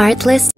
Artlist